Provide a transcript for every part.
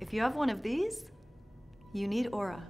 If you have one of these, you need Aura.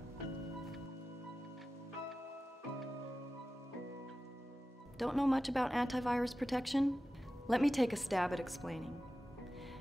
Don't know much about antivirus protection? Let me take a stab at explaining.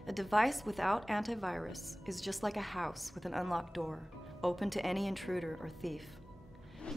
A device without antivirus is just like a house with an unlocked door, open to any intruder or thief.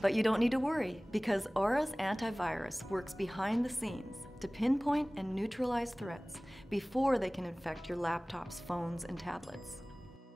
But you don't need to worry because Aura's antivirus works behind the scenes to pinpoint and neutralize threats before they can infect your laptops, phones, and tablets.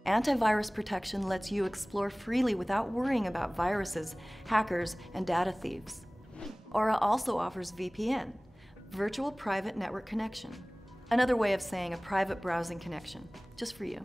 Antivirus protection lets you explore freely without worrying about viruses, hackers, and data thieves. Aura also offers VPN, Virtual Private Network Connection, another way of saying a private browsing connection, just for you.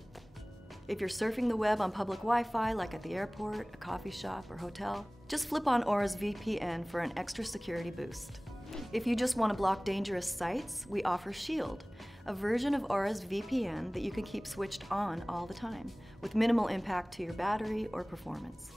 If you're surfing the web on public Wi-Fi, like at the airport, a coffee shop, or hotel, just flip on Aura's VPN for an extra security boost. If you just want to block dangerous sites, we offer Shield, a version of Aura's VPN that you can keep switched on all the time, with minimal impact to your battery or performance.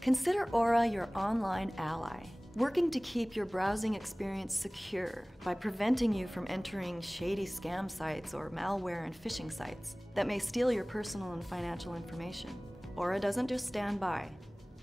Consider Aura your online ally, working to keep your browsing experience secure by preventing you from entering shady scam sites or malware and phishing sites that may steal your personal and financial information. Aura doesn't just stand by.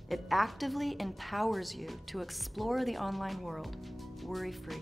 It actively empowers you to explore the online world worry-free.